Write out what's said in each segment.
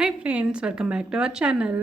Hi friends welcome back to our channel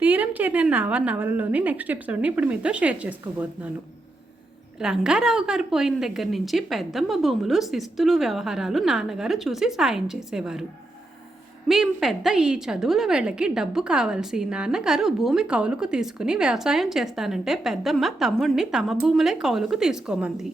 తీరం చేరిన నావ నవలలోని నెక్స్ట్ ఎపిసోడ్ని ఇప్పుడు మీతో షేర్ చేసుకోబోతున్నాను. రంగారావు గారు పోయిన దగ్గర నుంచి పెద్దమ్మ భూములు శిస్తులు వ్యవహారాలు నాన్నగారు చూసి సాయం చేసేవారు. మేం పెద్ద ఈ చదువుల వేళకి డబ్బు కావాల్సి నాన్నగారు భూమి కౌలుకు తీసుకుని వ్యవసాయం చేస్తానంటే పెద్దమ్మ తమ్ముడిని తమ భూములే కౌలుకు తీసుకోమంది.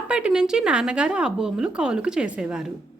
అప్పటి నుంచి నాన్నగారు ఆ భూములు కౌలుకు చేసేవారు.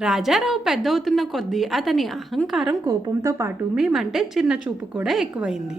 రాజారావు పెద్దవుతున్న కొద్దీ అతని అహంకారం కోపంతో పాటు మేమంటే చిన్న చూపు కూడా ఎక్కువైంది.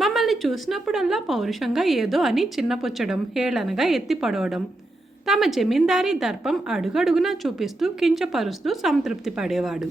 మమ్మల్ని చూసినప్పుడల్లా పౌరుషంగా ఏదో అని చిన్నపుచ్చడం హేళనగా ఎత్తి పడవడం తమ జమీందారీ దర్పం అడుగడుగునా చూపిస్తూ కించపరుస్తూ సంతృప్తి పడేవాడు.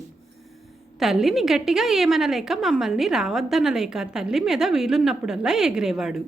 తల్లిని గట్టిగా ఏమనలేక మమ్మల్ని రావద్దనలేక తల్లి మీద వీలున్నప్పుడల్లా ఎగిరేవాడు.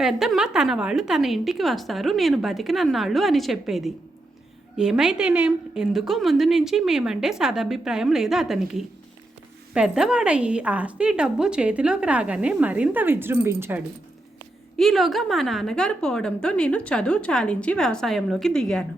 పెద్దమ్మ తన వాళ్ళు తన ఇంటికి వస్తారు నేను బతికినన్నాళ్ళు అని చెప్పేది. ఏమైతేనేం? ఎందుకో ముందు నుంచి మేమంటే సదభిప్రాయం లేదు అతనికి. పెద్దవాడయి ఆస్తి డబ్బు చేతిలోకి రాగానే మరింత విజృంభించాడు. ఈలోగా మా నాన్నగారు పోవడంతో నేను చదువు చాలించి వ్యవసాయంలోకి దిగాను.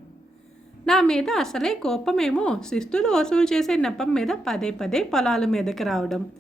నా మీద అసలే కోపమేమో శిస్తులు వసూలు చేసే నెపం మీద పదే పదే పొలాల మీదకి రావడం.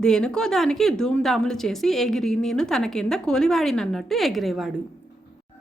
దేనికో దానికి ధూమ్ధాములు చేసి ఎగిరి నేను తన కింద కూలివాడినన్నట్టు ఎగిరేవాడు.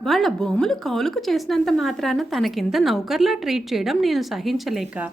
వాళ్ళ భూములు కౌలుకు చేసినంత మాత్రాన తనకింత నౌకర్లా ట్రీట్ చేయడం నేను సహించలేక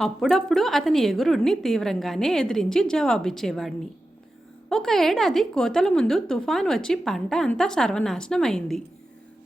అప్పుడప్పుడు అతని ఎగురుడిని తీవ్రంగానే ఎదిరించి జవాబిచ్చేవాడిని. ఒక ఏడాది కోతల ముందు తుఫాన్ వచ్చి పంట అంతా సర్వనాశనం అయింది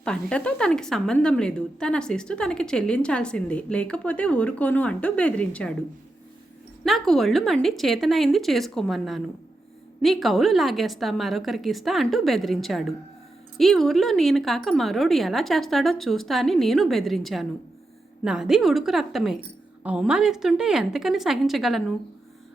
పంటతో తనకి సంబంధం లేదు. తన శిస్తు తనకి చెల్లించాల్సిందే. లేకపోతే ఊరుకోను అంటూ బెదిరించాడు. నాకు ఒళ్ళు మండి చేతనైంది చేసుకోమన్నాను. నీ కౌలు లాగేస్తా మరొకరికి ఇస్తా అంటూ బెదిరించాడు. ఈ ఊర్లో నేను కాక మరోడు ఎలా చేస్తాడో చూస్తా అని నేను బెదిరించాను. నాది ఉడుకు రక్తమే. అవమానిస్తుంటే ఎంతకని సహించగలను?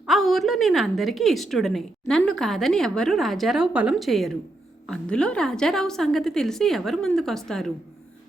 ఆ ఊర్లో నేను అందరికీ ఇష్టుడనే. నన్ను కాదని ఎవ్వరూ రాజారావు పొలం చేయరు. అందులో రాజారావు సంగతి తెలిసి ఎవరు ముందుకొస్తారు?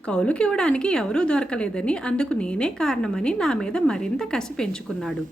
కౌలుకివ్వడానికి ఎవరూ దొరకలేదని అందుకు నేనే కారణమని నా మీద మరింత కసి పెంచుకున్నాడు.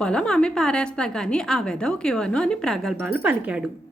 పొలం ఆమె పారేస్తా గాని ఆ వెదవుకివ్వను అని ప్రగల్భాలు పలికాడు.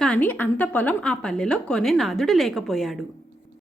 కానీ అంత పొలం ఆ పల్లెలో కొనే నాదుడు లేకపోయాడు.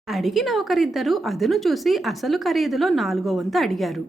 అడిగిన ఒకరిద్దరు అదును చూసి అసలు ఖరీదులో నాలుగో వంతు అడిగారు.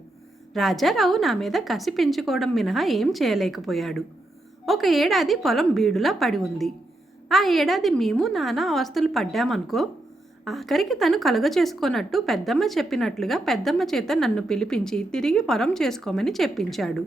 రాజారావు నా మీద కసి పెంచుకోవడం మినహా ఏం చేయలేకపోయాడు. ఒక ఏడాది పొలం బీడులా పడి ఉంది. ఆ ఏడాది మేము నానా అవస్థలు పడ్డామనుకో ఆఖరికి తను కలుగ చేసుకున్నట్టు పెద్దమ్మ చెప్పినట్లుగా పెద్దమ్మ చేత నన్ను పిలిపించి తిరిగి పొలం చేసుకోమని చెప్పించాడు.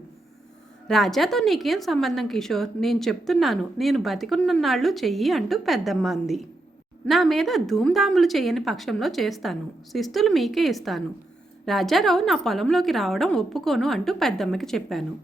రాజాతో నీకేం సంబంధం కిషోర్? నేను చెప్తున్నాను. నేను బతికున్నన్నాళ్ళు చెయ్యి అంటూ పెద్దమ్మ అంది. నా మీద ధూమ్ధాములు చేయని పక్షంలో చేస్తాను. శిస్తులు మీకే ఇస్తాను. రాజారావు నా పొలంలోకి రావడం ఒప్పుకోను అంటూ పెద్దమ్మకి చెప్పాను.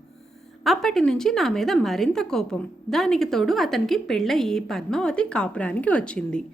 అప్పటి నుంచి నా మీద మరింత కోపం. దానికి తోడు అతనికి పెళ్ళయి పద్మావతి కాపురానికి వచ్చింది.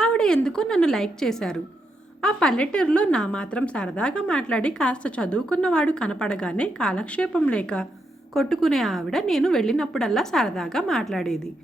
ఆవిడ ఎందుకో నన్ను లైక్ చేశారు. ఆ పల్లెటూరులో నా మాత్రం సరదాగా మాట్లాడి కాస్త చదువుకున్నవాడు కనపడగానే కాలక్షేపం లేక కొట్టుకునే ఆవిడ నేను వెళ్ళినప్పుడల్లా సరదాగా మాట్లాడేది.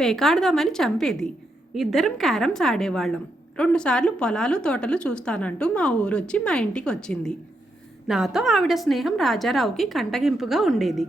పేకాడదామని చంపేది. ఇద్దరం క్యారమ్స్ ఆడేవాళ్ళం. రెండుసార్లు పొలాలు తోటలు చూస్తానంటూ మా ఊరొచ్చి మా ఇంటికి వచ్చింది. నాతో ఆవిడ స్నేహం రాజారావుకి కంటగింపుగా ఉండేది.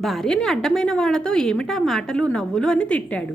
భార్యని అడ్డమైన వాళ్ళతో ఏమిటా మాటలు నవ్వులు అని తిట్టాడు.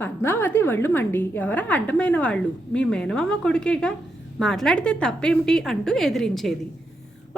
పద్మావతి వళ్ళు మండి ఎవరా అడ్డమైన వాళ్ళు? మీ మేనమామ కొడుకేగా? మాట్లాడితే తప్పేమిటి? అంటూ ఎదిరించేది.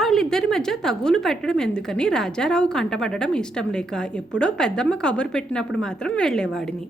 వాళ్ళిద్దరి మధ్య తగులు పెట్టడం ఎందుకని రాజారావు కంటపడడం ఇష్టం లేక ఎప్పుడో పెద్దమ్మ కబురు పెట్టినప్పుడు మాత్రం వెళ్ళేవాడిని.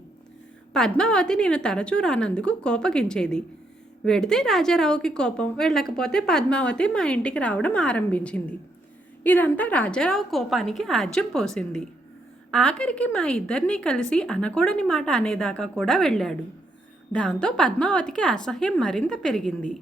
పద్మావతి నేను తరచూ రానందుకు కోపగించేది. వెడితే రాజారావుకి కోపం వెళ్ళకపోతే పద్మావతి మా ఇంటికి రావడం ఆరంభించింది. ఇదంతా రాజారావు కోపానికి ఆజ్యం పోసింది. ఆఖరికి మా ఇద్దరినీ కలిసి అనకూడని మాట అనేదాకా కూడా వెళ్ళాడు. దాంతో పద్మావతికి అసహ్యం మరింత పెరిగింది.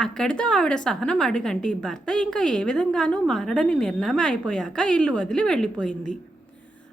అక్కడితో ఆవిడ సహనం అడుగంటి భర్త ఇంకా ఏ విధంగానూ మారడని నిర్ణయం అయిపోయాక ఇల్లు వదిలి వెళ్ళిపోయింది.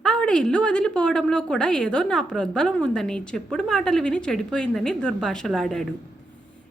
ఆవిడ ఇల్లు వదిలిపోవడంలో కూడా ఏదో నా ప్రోద్బలం ఉందని చెప్పుడు మాటలు విని చెడిపోయిందని దుర్భాషలాడాడు.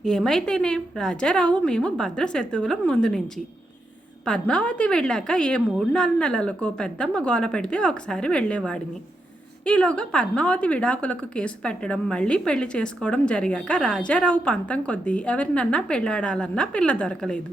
ఏమైతేనే రాజారావు మేము భద్రశత్రువులం ముందు నుంచి. పద్మావతి వెళ్ళాక ఏ మూడు నాలుగు నెలలకో పెద్దమ్మ గోల పెడితే ఒకసారి వెళ్ళేవాడిని. ఈలోగా పద్మావతి విడాకులకు కేసు పెట్టడం మళ్ళీ పెళ్ళి చేసుకోవడం జరిగాక రాజారావు పంతం కొద్దీ ఎవరినన్నా పెళ్ళాడాలన్నా పిల్ల దొరకలేదు.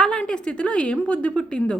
అలాంటి స్థితిలో ఏం బుద్ధి పుట్టిందో?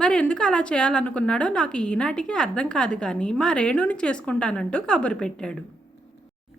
మరి ఎందుకు అలా చేయాలనుకున్నాడో నాకు ఈనాటికి అర్థం కాదు కానీ మా రేణుని చేసుకుంటానంటూ కబురు పెట్టాడు.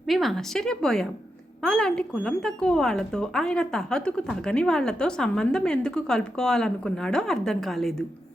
మేము ఆశ్చర్యపోయాం. అలాంటి కులం తక్కువ వాళ్ళతో ఆయన తహతుకు తగని వాళ్ళతో సంబంధం ఎందుకు కలుపుకోవాలనుకున్నాడో అర్థం కాలేదు.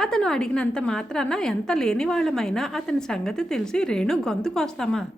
అతను అడిగినంత మాత్రాన ఎంత లేని వాళ్ళమైనా అతని సంగతి తెలిసి రేణు గొంతుకొస్తామా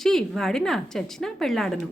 చీ వాడినా చచ్చినా పెళ్ళాడను.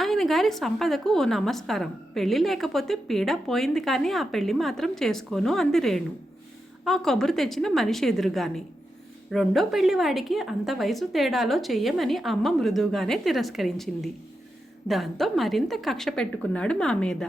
ఆయన గారి సంపదకు ఓ నమస్కారం. పెళ్ళి లేకపోతే పీడ పోయింది కానీ ఆ పెళ్ళి మాత్రం చేసుకోను అంది రేణు. ఆ కొబ్బరి తెచ్చిన మనిషి ఎదురుగాని. రెండో పెళ్ళి వాడికి అంత వయసు తేడాలో చెయ్యమని అమ్మ మృదువుగానే తిరస్కరించింది. దాంతో మరింత కక్ష పెట్టుకున్నాడు మా మీద.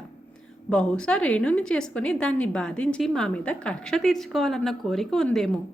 బహుశా రేణుని చేసుకుని దాన్ని బాధించి మా మీద కక్ష తీర్చుకోవాలన్న కోరిక ఉందేమో?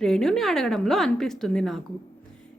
రేణుని అడగడంలో అనిపిస్తుంది నాకు.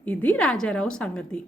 ఇది రాజారావు సంగతి.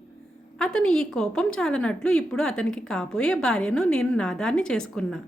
అతని ఈ కోపం చాలనట్లు ఇప్పుడు అతనికి కాబోయే భార్యను నేను నాదాన్ని చేసుకున్నా.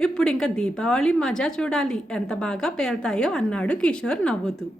ఇప్పుడు ఇంకా దీపావళి మజా చూడాలి. ఎంత బాగా పేల్తాయో అన్నాడు కిషోర్ నవ్వుతూ.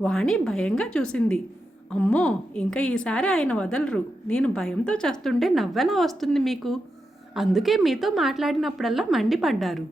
వాణి భయంగా చూసింది. అమ్మో ఇంకా ఈసారి ఆయన వదలరు. నేను భయంతో చేస్తుంటే నవ్వెలా వస్తుంది మీకు? అందుకే మీతో మాట్లాడినప్పుడల్లా మండిపడ్డారు.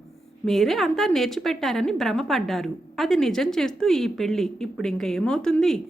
మీరే అంతా నేర్చిపెట్టారని భ్రమపడ్డారు. అది నిజం చేస్తూ ఈ పెళ్ళి ఇప్పుడు ఇంకా ఏమవుతుంది?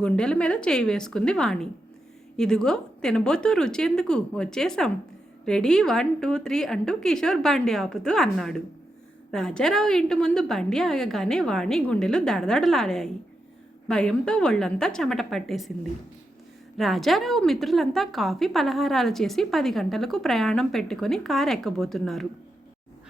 గుండెల మీద చేయి వేసుకుంది వాణి. ఇదిగో తినబోతూ రుచి ఎందుకు వచ్చేసాం రెడీ వన్ టూ త్రీ అంటూ కిషోర్ బండి ఆపుతూ అన్నాడు. రాజారావు ఇంటి ముందు బండి ఆగగానే వాణి గుండెలు దడదడలాడాయి. భయంతో ఒళ్ళంతా చెమట పట్టేసింది. రాజారావు మిత్రులంతా కాఫీ పలహారాలు చేసి పది గంటలకు ప్రయాణం పెట్టుకొని కారు ఎక్కబోతున్నారు.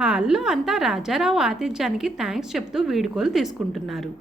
హాల్లో అంతా రాజారావు ఆతిథ్యానికి థ్యాంక్స్ చెప్తూ వీడుకోలు తీసుకుంటున్నారు.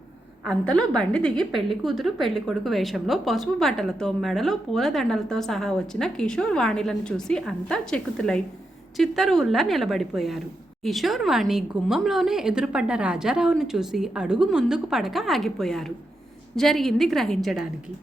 అంతలో బండి దిగి పెళ్ళి కూతురు పెళ్ళి కొడుకు వేషంలో పసుపు బట్టలతో మెడలో పూలదండలతో సహా వచ్చిన కిషోర్ వాణిలను చూసి అంతా చెక్కుతులై చిత్తరువుల్లా నిలబడిపోయారు. కిషోర్ వాణి గుమ్మంలోనే ఎదురుపడ్డ రాజారావుని చూసి అడుగు ముందుకు పడక ఆగిపోయారు. జరిగింది గ్రహించడానికి.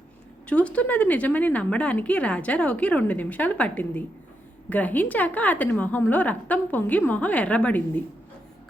చూస్తున్నది నిజమని నమ్మడానికి రాజారావుకి రెండు నిమిషాలు పట్టింది. గ్రహించాక అతని మొహంలో రక్తం పొంగి మొహం ఎర్రబడింది.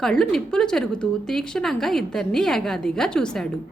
కళ్ళు నిప్పులు చెరుగుతూ తీక్షణంగా ఇద్దరినీ ఏగాదిగా చూశాడు.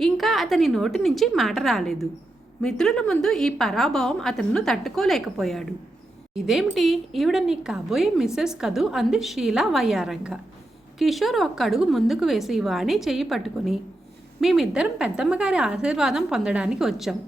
ఇంకా అతని నోటి నుంచి మాట రాలేదు. మిత్రుల ముందు ఈ పరాభవం అతను తట్టుకోలేకపోయాడు. ఇదేమిటి? ఈవిడ నీ కాబోయే మిస్సెస్ కదూ? అంది షీలా వయ్యారంగా. కిషోర్ ఒక్కడుగు ముందుకు వేసి వాణి చెయ్యి పట్టుకుని మేమిద్దరం పెద్దమ్మగారి ఆశీర్వాదం పొందడానికి వచ్చాం.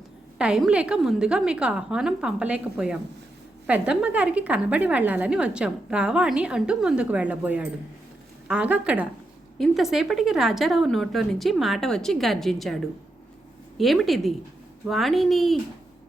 టైం లేక ముందుగా మీకు ఆహ్వానం పంపలేకపోయాం. పెద్దమ్మ గారికి కనబడి వెళ్ళాలని వచ్చాం. రావాణి అంటూ ముందుకు వెళ్ళబోయాడు. ఆగక్కడ. ఇంతసేపటికి రాజారావు నోట్లో నుంచి మాట వచ్చి గర్జించాడు. ఏమిటిది? వాణిని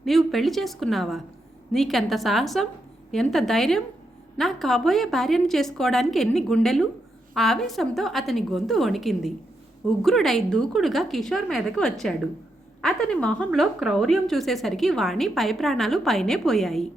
నీవు పెళ్ళి చేసుకున్నావా? నీకెంత సాహసం? ఎంత ధైర్యం? నా కాబోయే భార్యను చేసుకోవడానికి ఎన్ని గుండెలు? ఆవేశంతో అతని గొంతు వణికింది. ఉగ్రుడై దూకుడుగా కిషోర్ మీదకి వచ్చాడు. అతని మొహంలో క్రౌర్యం చూసేసరికి వాణి పై ప్రాణాలు పైనే పోయాయి.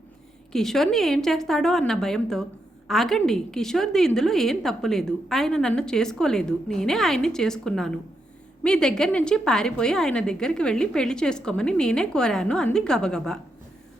కిషోర్ని ఏం చేస్తాడో అన్న భయంతో ఆగండి కిషోర్ది ఇందులో ఏం తప్పులేదు ఆయన నన్ను చేసుకోలేదు. నేనే ఆయన్ని చేసుకున్నాను. మీ దగ్గర నుంచి పారిపోయి ఆయన దగ్గరికి వెళ్ళి పెళ్ళి చేసుకోమని నేనే కోరాను అంది గబగబా.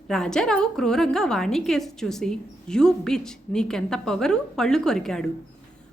రాజారావు క్రూరంగా వాణి కేసు చూసి యూ బిచ్ నీకెంత పొగరు? పళ్ళు కొరికాడు.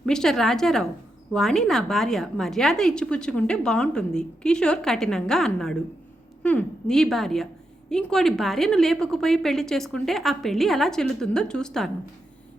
మిస్టర్ రాజారావు వాణి నా భార్య మర్యాద ఇచ్చిపుచ్చుకుంటే బాగుంటుంది కిషోర్ కఠినంగా అన్నాడు. నీ భార్య. ఇంకోటి భార్యను లేపకపోయి పెళ్ళి చేసుకుంటే ఆ పెళ్ళి ఎలా చెల్లుతుందో చూస్తాను.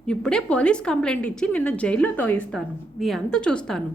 ఇప్పుడే పోలీస్ కంప్లైంట్ ఇచ్చి నిన్ను జైల్లో తోయిస్తాను. నీ అంత చూస్తాను.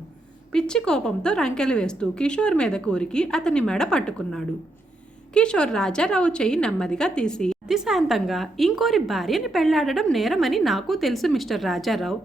పిచ్చి కోపంతో రంకెలు వేస్తూ కిషోర్ మీద కూరికి అతని మెడ పట్టుకున్నాడు. కిషోర్ రాజారావు చెయ్యి నెమ్మదిగా తీసి అతిశాంతంగా ఇంకోరి భార్యని పెళ్ళాడడం నేరమని నాకు తెలుసు మిస్టర్ రాజారావు.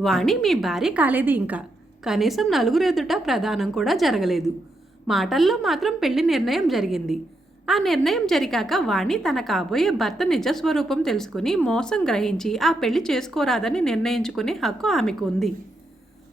వాణి మీ భార్య కాలేదు ఇంకా. కనీసం నలుగురు ఎదుట ప్రదానం కూడా జరగలేదు. మాటల్లో మాత్రం పెళ్ళి నిర్ణయం జరిగింది. ఆ నిర్ణయం జరిగాక వాణి తన కాబోయే భర్త నిజస్వరూపం తెలుసుకుని మోసం గ్రహించి ఆ పెళ్ళి చేసుకోరాదని నిర్ణయించుకునే హక్కు ఆమెకు ఉంది.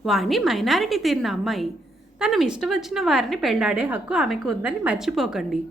వాణి మైనారిటీ తీరిన అమ్మాయి. తన ఇష్టం వచ్చిన వారిని పెళ్ళాడే హక్కు ఆమెకు ఉందని మర్చిపోకండి.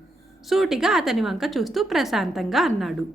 సూటిగా అతని వంక చూస్తూ ప్రశాంతంగా అన్నాడు.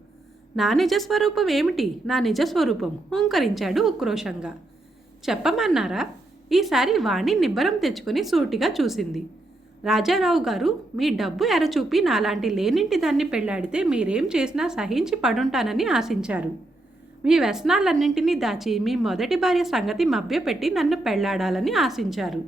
నా నిజస్వరూపం ఏమిటి? నా నిజస్వరూపం హుంకరించాడు ఉక్రోషంగా. చెప్పమన్నారా? ఈసారి వాణి నిబ్బరం తెచ్చుకుని సూటిగా చూసింది. రాజారావు గారు మీ డబ్బు ఎరచూపి నాలాంటి లేనింటి దాన్ని పెళ్ళాడితే మీరేం చేసినా సహించి పడుంటానని ఆశించారు. మీ వ్యసనాలన్నింటినీ దాచి మీ మొదటి భార్య సంగతి మభ్యపెట్టి నన్ను పెళ్ళాడాలని ఆశించారు.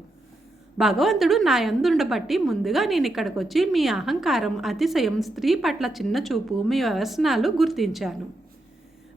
భగవంతుడు నా యందుండబట్టి ముందుగా నేను ఇక్కడికి వచ్చి మీ అహంకారం అతిశయం స్త్రీ పట్ల చిన్న చూపు మీ వ్యసనాలు గుర్తించాను.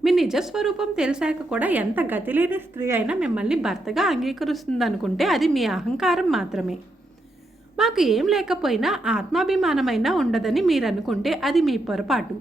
మీ నిజస్వరూపం తెలిసాక కూడా ఎంత గతిలేని స్త్రీ అయినా మిమ్మల్ని భర్తగా అంగీకరిస్తుందనుకుంటే అది మీ అహంకారం మాత్రమే. మాకు ఏం లేకపోయినా ఆత్మాభిమానమైనా ఉండదని మీరు అనుకుంటే అది మీ పొరపాటు.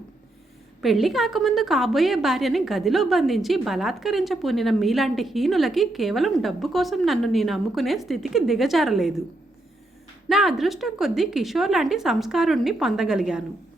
పెళ్ళి కాకముందు కాబోయే భార్యని గదిలో బంధించి బలాత్కరించపూనిన మీలాంటి హీనులకి కేవలం డబ్బు కోసం నన్ను నేను అమ్ముకునే స్థితికి దిగజారలేదు. నా అదృష్టం కొద్దీ కిషోర్ లాంటి సంస్కారుణ్ణి పొందగలిగాను.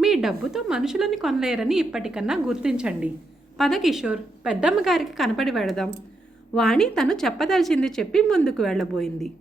మీ డబ్బుతో మనుషులని కొనలేరని ఇప్పటికన్నా గుర్తించండి. పద కిషోర్ పెద్దమ్మ గారికి కనపడి వెడదాం వాణి తను చెప్పదలిచింది చెప్పి ముందుకు వెళ్ళబోయింది.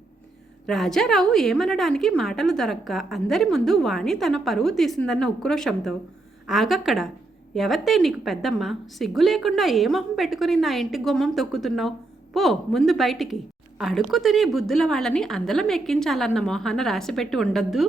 రాజారావు ఏమనడానికి మాటలు దొరక్క అందరి ముందు వాణి తన పరువు తీసిందన్న ఉక్రోషంతో ఆగక్కడ ఎవత్తే నీకు పెద్దమ్మ? సిగ్గు లేకుండా ఏ మొహం పెట్టుకుని నా ఇంటి గుమ్మం తొక్కుతున్నావు? పో ముందు బయటికి. అడుక్కు తినే బుద్ధుల వాళ్ళని అందలం ఎక్కించాలన్న మోహాన రాసిపెట్టి ఉండొద్దు.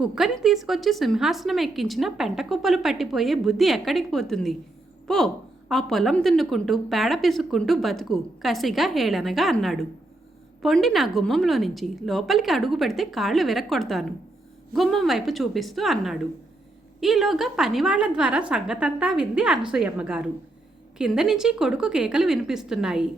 కుక్కని తీసుకొచ్చి సింహాసనం ఎక్కించిన పెంట కుప్పలు పట్టిపోయే బుద్ధి ఎక్కడికి పోతుంది? పో ఆ పొలం దున్నుకుంటూ పేడ పిసుక్కుంటూ బతుకు కసిగా హేళనగా అన్నాడు. పొండి నా గుమ్మంలో నుంచి లోపలికి అడుగు పెడితే కాళ్ళు విరక్కొడతాను గుమ్మం వైపు చూపిస్తూ అన్నాడు. ఈలోగా పనివాళ్ళ ద్వారా సంగతంతా వింది అనసూయమ్మ గారు. కింద నుంచి కొడుకు కేకలు వినిపిస్తున్నాయి.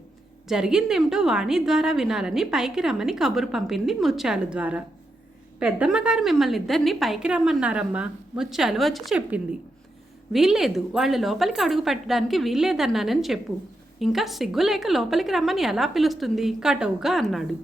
జరిగిందేమిటో వాణి ద్వారా వినాలని పైకి రమ్మని కబురు పంపింది ముత్యాలు ద్వారా. పెద్దమ్మగారు మిమ్మల్ని ఇద్దరిని పైకి రమ్మన్నారమ్మా. ముచ్చాలు వచ్చి చెప్పింది. వీల్లేదు వాళ్ళు లోపలికి అడుగు పెట్టడానికి వీల్లేదన్నానని చెప్పు. ఇంకా సిగ్గులేక లోపలికి రమ్మని ఎలా పిలుస్తుంది? కటవుగా అన్నాడు.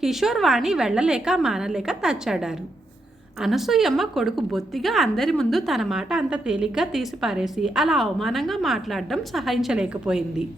కిషోర్ వాణి వెళ్ళలేక మానలేక తచ్చాడారు. అనసూయమ్మ కొడుకు బొత్తిగా అందరి ముందు తన మాట అంత తేలిగ్గా తీసిపారేసి అలా అవమానంగా మాట్లాడడం సహాయించలేకపోయింది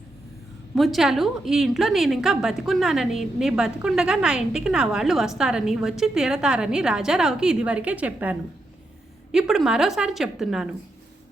ముత్యాలు ఈ ఇంట్లో నేను ఇంకా బతికున్నానని నీ బతికుండగా నా ఇంటికి నా వాళ్ళు వస్తారని వచ్చి తీరతారని రాజారావుకి ఇదివరకే చెప్పాను. ఇప్పుడు మరోసారి చెప్తున్నాను.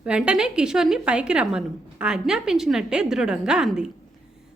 వెంటనే కిషోర్ని పైకి రమ్మను. ఆజ్ఞాపించినట్టే దృఢంగా అంది.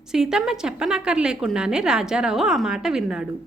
సీతమ్మ చెప్పనక్కర్లేకుండానే రాజారావు ఆ మాట విన్నాడు.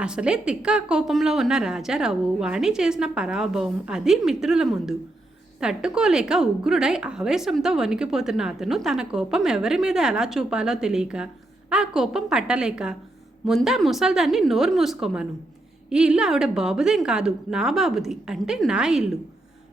అసలే తిక్క కోపంలో ఉన్న రాజారావు వాణి చేసిన పరాభవం అది మిత్రుల ముందు. తట్టుకోలేక ఉగ్రుడై ఆవేశంతో వణికిపోతున్న అతను తన కోపం ఎవరి మీద ఎలా చూపాలో తెలియక ఆ కోపం పట్టలేక ముందా ముసల్దాన్ని నోరు మూసుకోమను. ఈ ఇల్లు ఆవిడ బాబుదేం కాదు నా బాబుది అంటే నా ఇల్లు.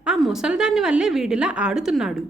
ఆ ముసల్దాన్ని వల్లే వీడిలా ఆడుతున్నాడు.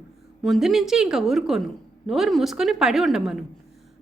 ముందు నుంచి ఇంక ఊరుకోను. నోరు మూసుకొని పడి ఉండమను.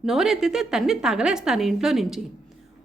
నోరెత్తితే తన్ని తగలేస్తాను ఇంట్లో నుంచి.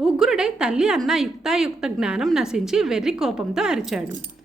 ఉగ్రుడై తల్లి అన్న యుక్తాయుక్త జ్ఞానం నశించి వెర్రి కోపంతో అరిచాడు.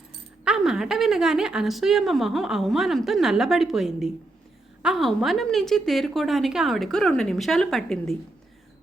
ఆ మాట వినగానే అనసూయమ్మ మొహం అవమానంతో నల్లబడిపోయింది. ఆ అవమానం నుంచి తేరుకోవడానికి ఆవిడకు రెండు నిమిషాలు పట్టింది.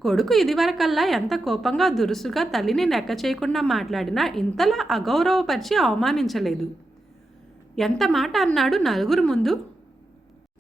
కొడుకు ఇదివరకల్లా ఎంత కోపంగా దురుసుగా తల్లిని లెక్క చేయకుండా మాట్లాడినా ఇంతలా అగౌరవపరిచి అవమానించలేదు. ఎంత మాట అన్నాడు నలుగురు ముందు?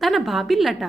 తన బాబిల్లట.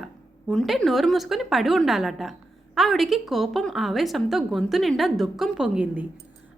ఉంటే నోరు మూసుకొని పడి ఉండాలట. ఆవిడికి కోపం ఆవేశంతో గొంతు నిండా దుఃఖం పొంగింది.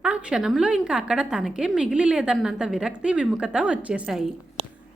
ఆ క్షణంలో ఇంకా అక్కడ తనకే మిగిలి లేదన్నంత విరక్తి విముఖత వచ్చేశాయి.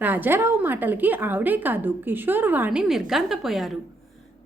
రాజారావు మాటలకి ఆవిడే కాదు కిషోర్ వాణి నిర్గాంతపోయారు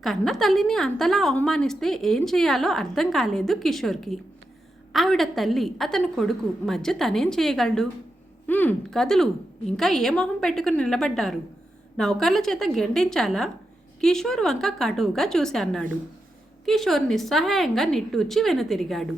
కన్న తల్లిని అంతలా అవమానిస్తే ఏం చేయాలో అర్థం కాలేదు కిషోర్కి. ఆవిడ తల్లి అతని కొడుకు మధ్య తనేం చేయగలడు? కదులు ఇంకా ఏ మొహం పెట్టుకుని నిలబడ్డారు? నౌకర్ల చేత గెండించాలా కిషోర్ వంక కటువుగా చూసి అన్నాడు కిషోర్ నిస్సహాయంగా నిట్టూర్చి వెనుతిరిగాడు.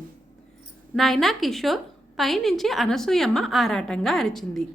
నాయనా కిషోర్ పైనుంచి అనసూయమ్మ ఆరాటంగా అరిచింది.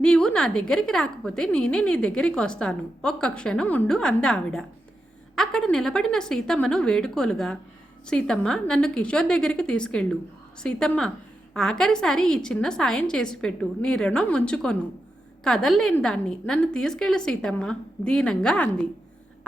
నీవు నా దగ్గరికి రాకపోతే నేనే నీ దగ్గరికి వస్తాను. ఒక్క క్షణం ఉండు అంద ఆవిడ అక్కడ నిలబడిన సీతమ్మను వేడుకోలుగా. సీతమ్మ నన్ను కిషోర్ దగ్గరికి తీసుకెళ్ళు. సీతమ్మ ఆఖరిసారి ఈ చిన్న సాయం చేసి పెట్టు. నీ రుణం ఉంచుకోను కదల్లేని దాన్ని నన్ను తీసుకెళ్ళు సీతమ్మ దీనంగా అంది.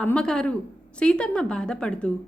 అమ్మగారు సీతమ్మ బాధపడుతూ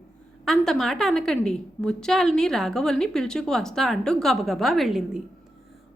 అంత మాట అనకండి. ముత్యాల్ని రాఘవుల్ని పిలుచుకు వస్తా అంటూ గబగబా వెళ్ళింది.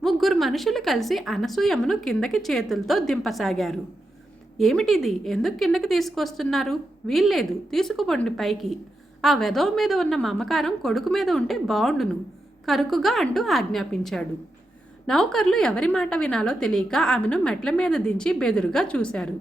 ముగ్గురు మనుషులు కలిసి అనసూయమును కిందకి చేతులతో దింపసాగారు. ఏమిటిది? ఎందుకు కిందకి తీసుకొస్తున్నారు వీల్లేదు. తీసుకుపోండి పైకి. ఆ వెధవ మీద ఉన్న మమకారం కొడుకు మీద ఉంటే బాగుండును కరుకుగా అంటూ ఆజ్ఞాపించాడు. నౌకర్లు ఎవరి మాట వినాలో తెలియక ఆమెను మెట్ల మీద దించి బెదురుగా చూశారు.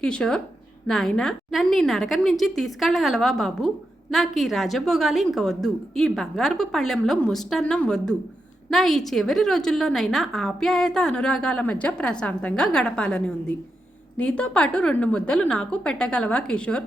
కిషోర్ నాయనా నన్ను నరకం నుంచి తీసుకెళ్ళగలవా బాబు? నాకు ఈ రాజభోగాలు ఇంక వద్దు. ఈ బంగారపు పళ్ళెంలో ముష్టన్నం వద్దు. నా ఈ చివరి రోజుల్లోనైనా ఆప్యాయత అనురాగాల మధ్య ప్రశాంతంగా గడపాలని ఉంది. నీతో పాటు రెండు ముద్దలు నాకు పెట్టగలవా కిషోర్?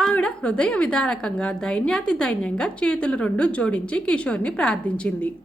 ఆవిడ హృదయ విదారకంగా దైన్యాతి దైన్యంగా చేతులు రెండు జోడించి కిషోర్ని ప్రార్థించింది.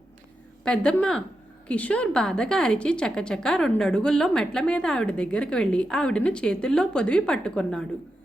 పెద్దమ్మ కిషోర్ బాధగా అరిచి చకచక రెండు అడుగుల్లో మెట్ల మీద ఆవిడ దగ్గరికి వెళ్ళి ఆవిడను చేతుల్లో పొదివి పట్టుకున్నాడు.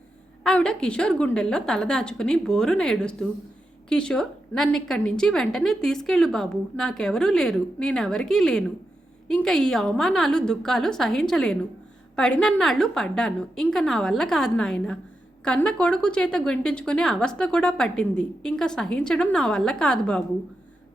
ఆవిడ కిషోర్ గుండెల్లో తలదాచుకుని బోరున ఏడుస్తూ కిషోర్ నన్ను ఇక్కడి నుంచి వెంటనే తీసుకెళ్ళు బాబు నాకెవరూ లేరు నేనెవరికీ లేను. ఇంకా ఈ అవమానాలు దుఃఖాలు సహించలేను. పడినన్నాళ్ళు పడ్డాను ఇంకా నా వల్ల కాదు నాయన. కన్న కొడుకు చేత గుంటించుకునే అవస్థ కూడా పట్టింది ఇంకా సహించడం నా వల్ల కాదు బాబు.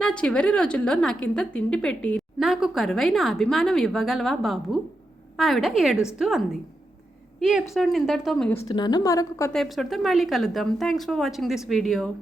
నా చివరి రోజుల్లో నాకింత తిండి పెట్టి నాకు కరువైన అభిమానం ఇవ్వగలవా బాబు? ఆవిడ ఏడుస్తూ అంది. ఈ ఎపిసోడ్ని ఇంతటితో ముగిస్తున్నాను. మరొక కొత్త ఎపిసోడ్తో మళ్ళీ కలుద్దాం. Thanks for watching this video